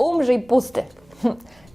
Umrzyj pusty.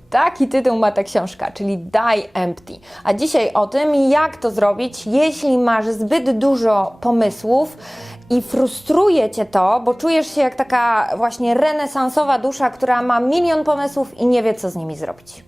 Taki tytuł ma ta książka, czyli Die Empty. A dzisiaj o tym, jak to zrobić, jeśli masz zbyt dużo pomysłów i frustruje cię to, bo czujesz się jak taka właśnie renesansowa dusza, która ma milion pomysłów i nie wie, co z nimi zrobić.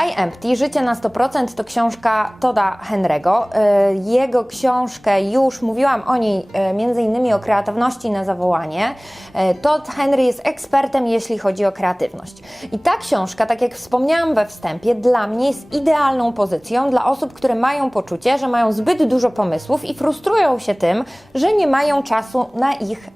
Die Empty, Życie na 100% to książka Toda Henry'ego. E, Jego książkę już mówiłam o niej między innymi o kreatywności na zawołanie. E, Todd Henry jest ekspertem, jeśli chodzi o kreatywność. I ta książka, tak jak wspomniałam we wstępie, dla mnie jest idealną pozycją dla osób, które mają poczucie, że mają zbyt dużo pomysłów i frustrują się tym, że nie mają czasu na ich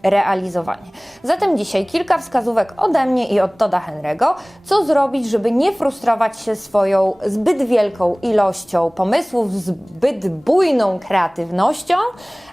realizowanie. Zatem dzisiaj kilka wskazówek ode mnie i od Toda Henry'ego, co zrobić, żeby nie frustrować się swoją zbyt wielką ilością pomysłów, zbyt bujną kreatywnością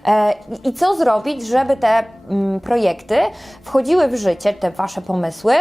e, i- co zrobić, żeby te mm, projekty wchodziły w życie, te Wasze pomysły,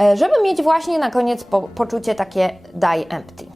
e, żeby mieć właśnie na koniec po, poczucie takie die empty.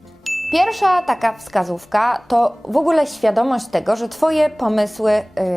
Pierwsza taka wskazówka to w ogóle świadomość tego, że Twoje pomysły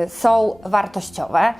y, są wartościowe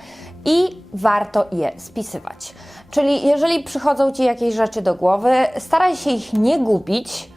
i warto je spisywać. Czyli jeżeli przychodzą Ci jakieś rzeczy do głowy, staraj się ich nie gubić,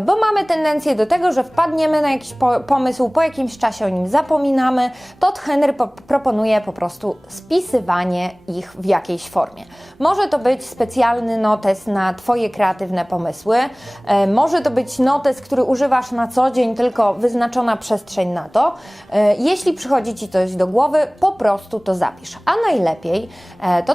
bo mamy tendencję do tego, że wpadniemy na jakiś po pomysł, po jakimś czasie o nim zapominamy. Todd Henry po proponuje po prostu spisywanie ich w jakiejś formie. Może to być specjalny notes na Twoje kreatywne pomysły, e, może to być notes, który używasz na co dzień, tylko wyznaczona przestrzeń na to. E, Jeśli przychodzi Ci coś do głowy, po prostu to zapisz. A najlepiej, e, to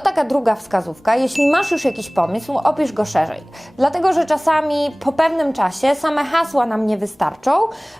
taka druga wskazówka, jeśli masz już jakiś pomysł, opisz go szerzej. Dlatego, że czasami po pewnym czasie same hasła nam nie wystarczą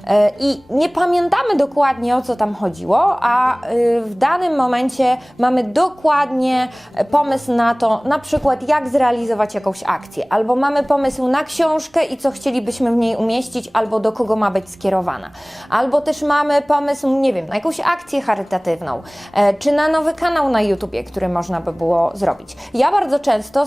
e, i nie pamiętamy dokładnie o co tam chodziło, a y, w danym momencie mamy dokładnie e, pomysł na to, na przykład jak zrealizować jakąś akcję, albo mamy pomysł na książkę i co chcielibyśmy w niej umieścić, albo do kogo ma być skierowana, albo też mamy pomysł, nie wiem, na jakąś akcję charytatywną, e, czy na nowy kanał na YouTubie, który można by było zrobić. Ja bardzo często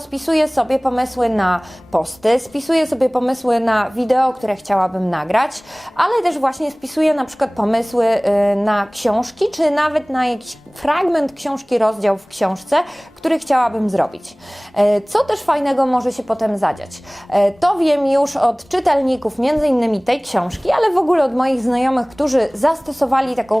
spisuję sobie pomysły na posty, spisuję sobie pomysły na wideo, które chciałabym nagrać, ale też właśnie spisuję na przykład pomysły y, na książki, czy nawet na jakiś fragment książki, rozdział w książce, który chciałabym zrobić. E, Co też fajnego może się potem zadziać? E, To wiem już od czytelników, między innymi tej książki, ale w ogóle od moich znajomych, którzy zastosowali taką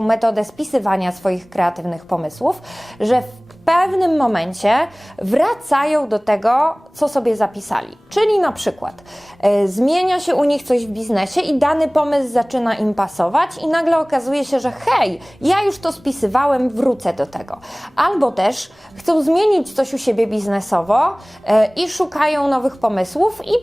metodę spisywania swoich kreatywnych pomysłów, że w pewnym momencie wracają do tego, co sobie zapisali. Czyli na przykład e, zmienia się u nich coś w biznesie i dany pomysł zaczyna im pasować, i nagle okazuje się, że hej, ja już to spisywałem, wrócę do tego. Albo też chcą zmienić coś u siebie biznesowo e, i szukają nowych pomysłów i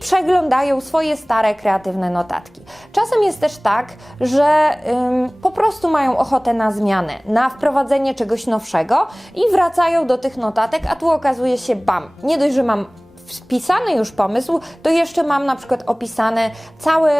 przeglądają swoje stare kreatywne notatki. Czasem jest też tak, że ym, po prostu mają ochotę na zmianę, na wprowadzenie czegoś nowszego i wracają do tych notatek, a tu okazuje się, bam, nie dość, że mam wpisany już pomysł, to jeszcze mam na przykład opisany cały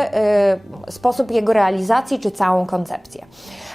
y, sposób jego realizacji czy całą koncepcję.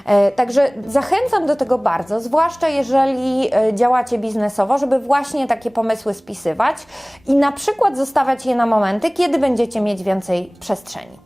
E, Także zachęcam do tego bardzo, zwłaszcza jeżeli e, działacie biznesowo, żeby właśnie takie pomysły spisywać i na przykład zostawiać je na momenty, kiedy będziecie mieć więcej przestrzeni.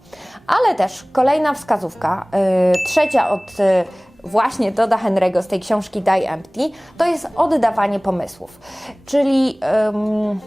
Ale też kolejna wskazówka, e, trzecia od e, właśnie Toda Henry'ego z tej książki Die Empty, to jest oddawanie pomysłów. Czyli em,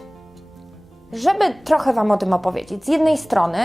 żeby trochę Wam o tym opowiedzieć. Z jednej strony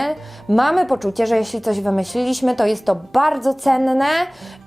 mamy poczucie, że jeśli coś wymyśliliśmy, to jest to bardzo cenne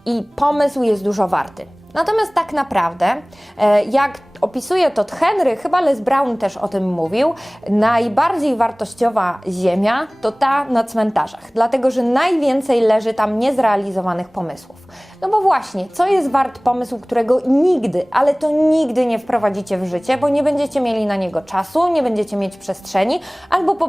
i pomysł jest dużo warty. Natomiast tak naprawdę, e, jak opisuje Todd Henry, chyba Les Brown też o tym mówił, najbardziej wartościowa ziemia to ta na cmentarzach, dlatego że najwięcej leży tam niezrealizowanych pomysłów. No bo właśnie, co jest wart pomysł, którego nigdy, ale to nigdy nie wprowadzicie w życie, bo nie będziecie mieli na niego czasu, nie będziecie mieć przestrzeni, albo po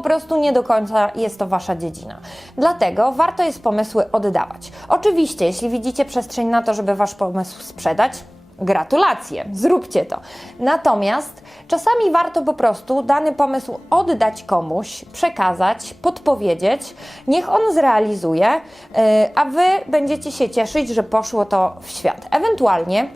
prostu nie do końca jest to wasza dziedzina. Dlatego warto jest pomysły oddawać. Oczywiście, jeśli widzicie przestrzeń na to, żeby wasz pomysł sprzedać, Gratulacje, zróbcie to. Natomiast czasami warto po prostu dany pomysł oddać komuś, przekazać, podpowiedzieć, niech on zrealizuje, yy, a wy będziecie się cieszyć, że poszło to w świat. Ewentualnie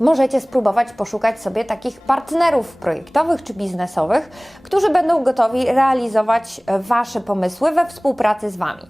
możecie spróbować poszukać sobie takich partnerów projektowych czy biznesowych, którzy będą gotowi realizować Wasze pomysły we współpracy z Wami.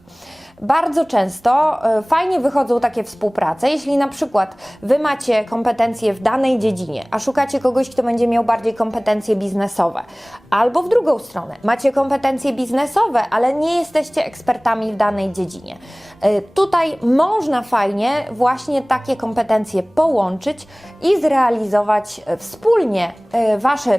Bardzo często e, fajnie wychodzą takie współprace, jeśli na przykład Wy macie kompetencje w danej dziedzinie, a szukacie kogoś, kto będzie miał bardziej kompetencje biznesowe, albo w drugą stronę, macie kompetencje biznesowe, ale nie jesteście ekspertami w danej dziedzinie. E, Tutaj można fajnie właśnie takie kompetencje połączyć i zrealizować e, wspólnie Wasze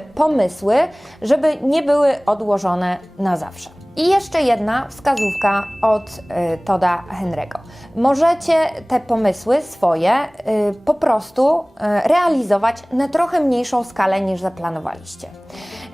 pomysły, żeby nie były odłożone na zawsze. I jeszcze jedna wskazówka od y, Toda Henry'ego. Możecie te pomysły swoje y, po prostu y, realizować na trochę mniejszą skalę niż zaplanowaliście.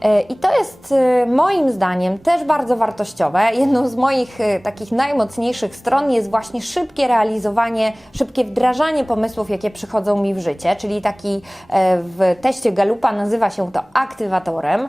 Y, I to jest y, moim zdaniem też bardzo wartościowe. Jedną z moich y, takich najmocniejszych stron jest właśnie szybkie realizowanie, szybkie wdrażanie pomysłów, jakie przychodzą mi w życie, czyli taki e, w teście Galupa nazywa się to aktywatorem.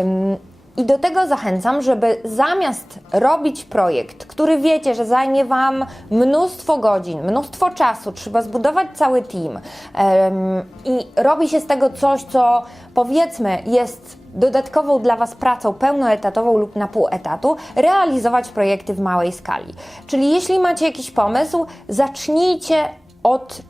Ym, i do tego zachęcam, żeby zamiast robić projekt, który wiecie, że zajmie Wam mnóstwo godzin, mnóstwo czasu, trzeba zbudować cały team em, i robi się z tego coś, co powiedzmy jest dodatkową dla Was pracą pełnoetatową lub na pół etatu, realizować projekty w małej skali. Czyli jeśli macie jakiś pomysł, zacznijcie od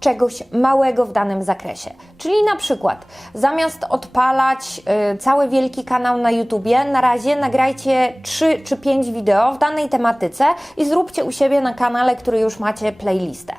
czegoś małego w danym zakresie. Czyli na przykład zamiast odpalać y, cały wielki kanał na YouTubie, na razie nagrajcie 3 czy 5 wideo w danej tematyce i zróbcie u siebie na kanale, który już macie playlistę.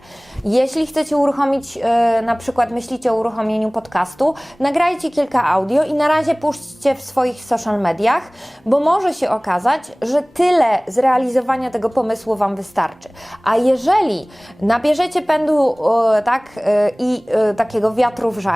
Jeśli chcecie uruchomić, y, na przykład myślicie o uruchomieniu podcastu, nagrajcie kilka audio i na razie puśćcie w swoich social mediach, bo może się okazać, że tyle zrealizowania tego pomysłu Wam wystarczy. A jeżeli nabierzecie pędu e, tak e, i e, takiego wiatru w żagle,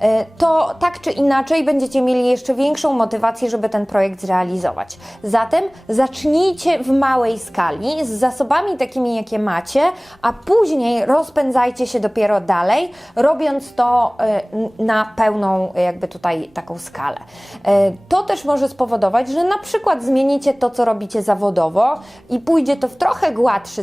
e, to tak czy inaczej będziecie mieli jeszcze większą motywację, żeby ten projekt zrealizować. Zatem zacznijcie w małej skali z zasobami takimi, jakie macie, a później rozpędzajcie się dopiero dalej, robiąc to e, na pełną jakby tutaj taką skalę. E, To też może spowodować, że na przykład zmienicie to, co robicie zawodowo i pójdzie to w trochę gładszy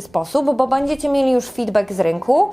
sposób, bo będziecie mieli już feedback z rynku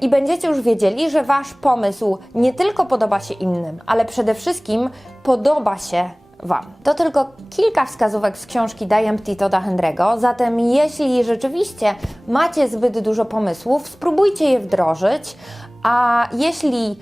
i będziecie już wiedzieli, że Wasz pomysł nie tylko podoba się innym, ale przede wszystkim podoba się Wam. To tylko kilka wskazówek z książki Empty Toda Henry'ego, zatem jeśli rzeczywiście macie zbyt dużo pomysłów, spróbujcie je wdrożyć, a jeśli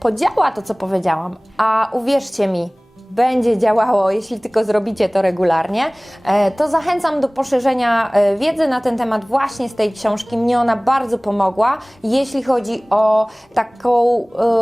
podziała to, co powiedziałam, a uwierzcie mi, będzie działało, jeśli tylko zrobicie to regularnie, e, to zachęcam do poszerzenia e, wiedzy na ten temat właśnie z tej książki. Mnie ona bardzo pomogła, jeśli chodzi o taką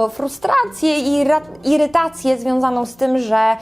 e, frustrację i irytację związaną z tym, że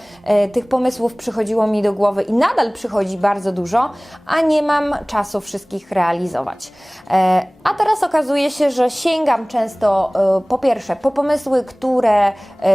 tych pomysłów przychodziło mi do głowy i nadal przychodzi bardzo dużo, a nie mam czasu wszystkich realizować. A teraz okazuje się, że sięgam często po pierwsze po pomysły, które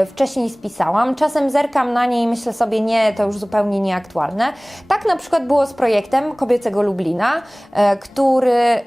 wcześniej spisałam, czasem zerkam na nie i myślę sobie, nie, to już zupełnie nieaktualne. Tak na przykład było z projektem Kobiecego Lublina, e, który e,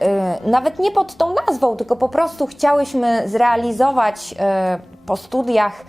nawet nie pod tą nazwą, tylko po prostu chciałyśmy zrealizować e, po studiach,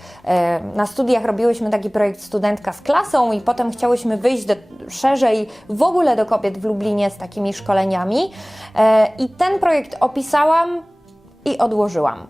na studiach robiłyśmy taki projekt studentka z klasą i potem chciałyśmy wyjść do, szerzej w ogóle do kobiet w Lublinie z takimi szkoleniami i ten projekt opisałam i odłożyłam.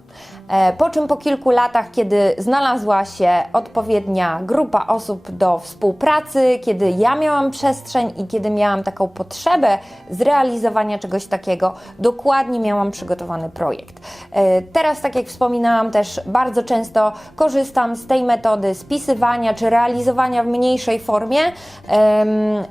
E, Po czym po kilku latach, kiedy znalazła się odpowiednia grupa osób do współpracy, kiedy ja miałam przestrzeń i kiedy miałam taką potrzebę zrealizowania czegoś takiego, dokładnie miałam przygotowany projekt. E, Teraz, tak jak wspominałam, też bardzo często korzystam z tej metody spisywania czy realizowania w mniejszej formie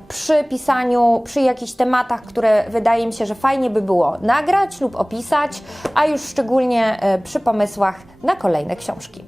przy pisaniu, przy jakichś tematach, które wydaje mi się, że fajnie by było nagrać lub opisać, a już szczególnie e, przy pomysłach na kolejne książki.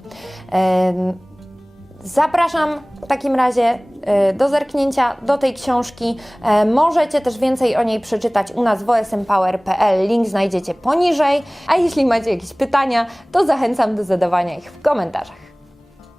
Zapraszam w takim razie e, do zerknięcia do tej książki. E, Możecie też więcej o niej przeczytać u nas w osmpower.pl. Link znajdziecie poniżej. A jeśli macie jakieś pytania, to zachęcam do zadawania ich w komentarzach.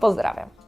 Pozdrawiam.